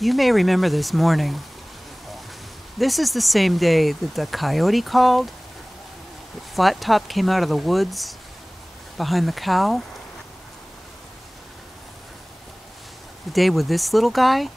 You may remember this morning. This is the same day that the coyote called. that Flat Top came out of the woods behind the cow. The day with this little guy?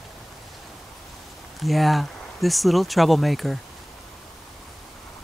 Yeah, this little troublemaker.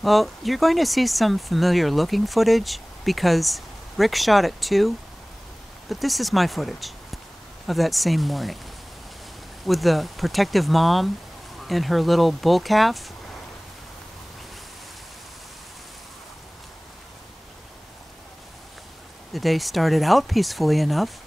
Well, you're going to see some familiar looking footage because Rick shot it too, but this is my footage of that same morning with the protective mom and her little bull calf. The day started out peacefully enough.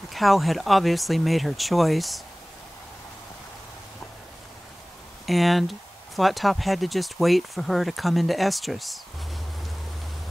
The cow had obviously made her choice. And Flat Top had to just wait for her to come into estrus.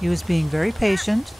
He was being very patient.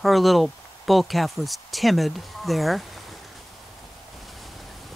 Her little bull calf was timid there.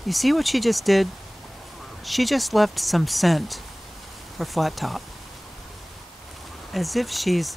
You see what she just did? She just left some scent for Flat Top. As if she's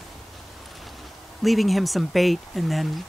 leaving him some bait and then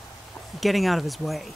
getting out of his way.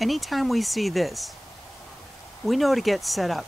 Anytime we see this, we know to get set up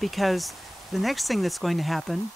because the next thing that's going to happen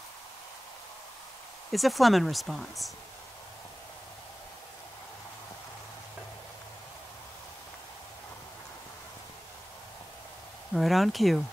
is a flehmen response. Right on cue.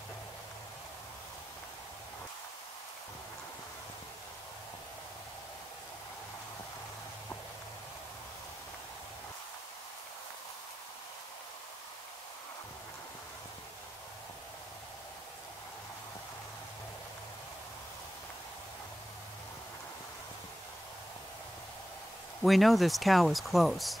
We know this cow is close.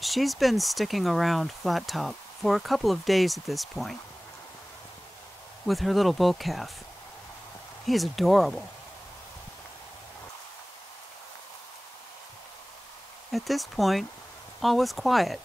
She's been sticking around Flat Top for a couple of days at this point with her little bull calf. He's adorable. At this point, all was quiet.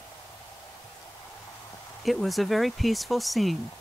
It was a very peaceful scene,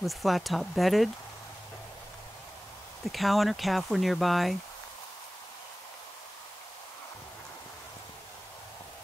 with Flat Top bedded. The cow and her calf were nearby,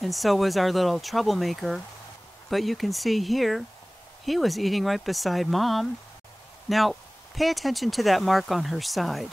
and so was our little troublemaker. But you can see here, he was eating right beside Mom. Now, pay attention to that mark on her side.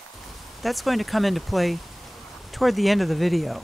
That's going to come into play toward the end of the video.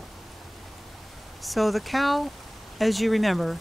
So the cow, as you remember,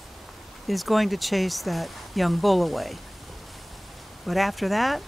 is going to chase that young bull away. But after that,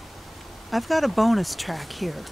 I've got a bonus track here.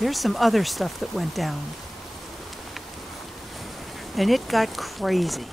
There's some other stuff that went down and it got crazy.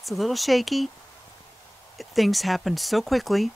It's a little shaky. Things happened so quickly,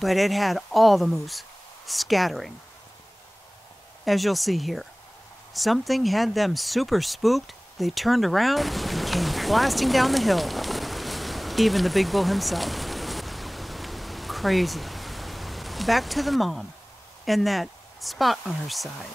but it had all the moose scattering. As you'll see here, something had them super spooked. They turned around and came blasting down the hill. Even the big bull himself. Crazy. Back to the mom and that spot on her side.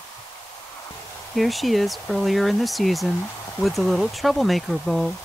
Here she is earlier in the season with the little troublemaker bull,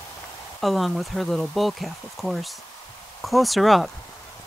along with her little bull calf, of course. Closer up,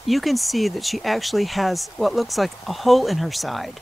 you can see that she actually has what looks like a hole in her side.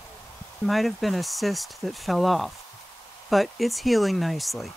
It might have been a cyst that fell off, but it's healing nicely.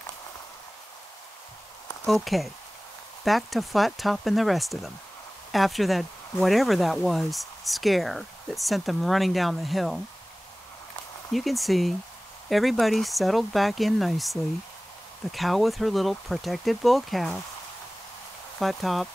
Okay, back to Flat Top and the rest of them. After that, whatever that was, scare, that sent them running down the hill. You can see everybody settled back in nicely. The cow with her little protected bull calf, flat top,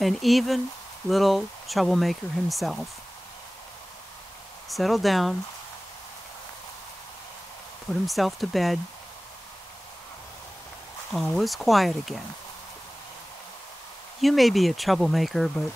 and even little troublemaker himself. Settled down, put himself to bed. All was quiet again. You may be a troublemaker, but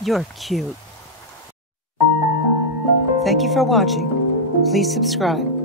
you're cute. Thank you for watching. Please subscribe.